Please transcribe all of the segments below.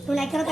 నువ్వు నాకు తర్వాత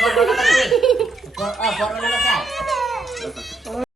ఫోటో ఫోటో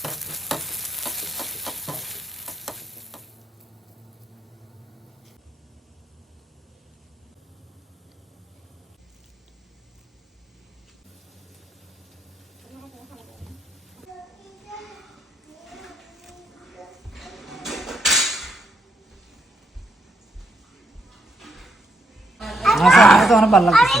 না না আরে ভাইয়া আমার তো অনেক ভালো লাগতেছে।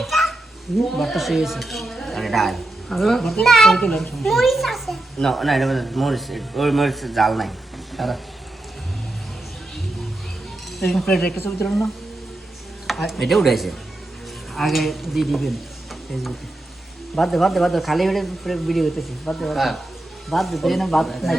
ভাতটা শেষ আরে ডাল। না না এটা মরিচ ওই মরিচ জাল নাই। তারা প্লেট রেখে ছবি তুলেন না। এটা উঠেছে আগে দিয়ে দিবেন ফেসবুকে। বাদ দে বাদ দে বাদ দে খালি পেটে ভিডিও হইতেছে। বাদ দে বাদ দে। বাদ দে বাদ নাই।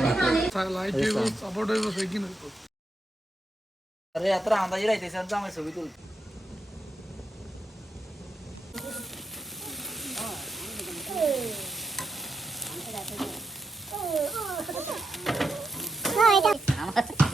আরে এত আন্দাজি রাইতেছে তো আমার ছবি তুলতে।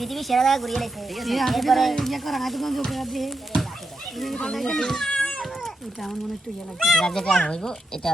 পৃথিবীর সেরা জায়গা ঘুরিয়ে লেছে এরপরে রাজ্যটা হইব এটা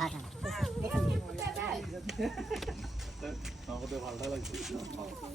আরে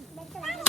সুন্দর